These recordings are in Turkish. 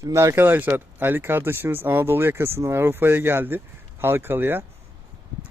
Şimdi arkadaşlar Ali kardeşimiz Anadolu yakasından Avrupa'ya geldi. Halkalı'ya.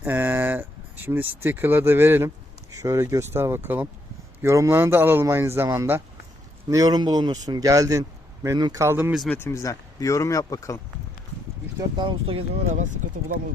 Ee, şimdi sticker'ları da verelim. Şöyle göster bakalım. Yorumlarını da alalım aynı zamanda. Ne yorum bulunursun? Geldin. Memnun kaldın mı hizmetimizden? Bir yorum yap bakalım. 3-4 tane usta gezmeme rağmen sıkıntı bulamadı,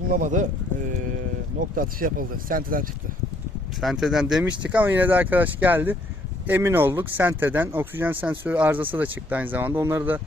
bulunamadı. Ee, nokta atışı yapıldı. Sente'den çıktı. Sente'den demiştik ama yine de arkadaş geldi. Emin olduk. Sente'den oksijen sensörü arızası da çıktı aynı zamanda. Onları da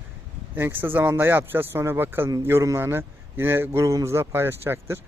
en kısa zamanda yapacağız. Sonra bakalım yorumlarını yine grubumuzda paylaşacaktır.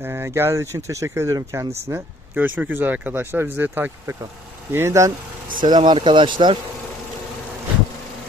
Ee, geldiği için teşekkür ederim kendisine. Görüşmek üzere arkadaşlar. Bizleri takipte kalın. Yeniden selam arkadaşlar.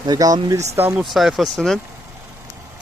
Megan 1 İstanbul sayfasının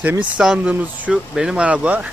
temiz sandığımız şu benim araba.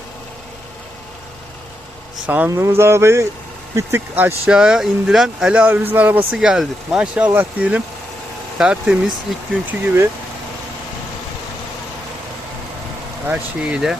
Sandığımız arabayı bir tık aşağıya indiren Ali abimizin arabası geldi. Maşallah diyelim. Tertemiz ilk günkü gibi. Her şeyiyle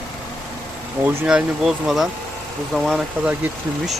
orijinalini bozmadan bu zamana kadar getirilmiş.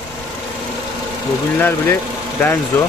Bugünler bile Denzo.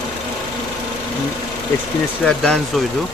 Eski nesiller Denzo'ydu.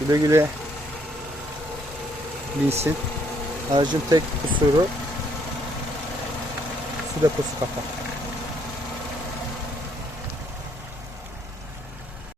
Güle güle binsin. Aracın tek kusuru depois aku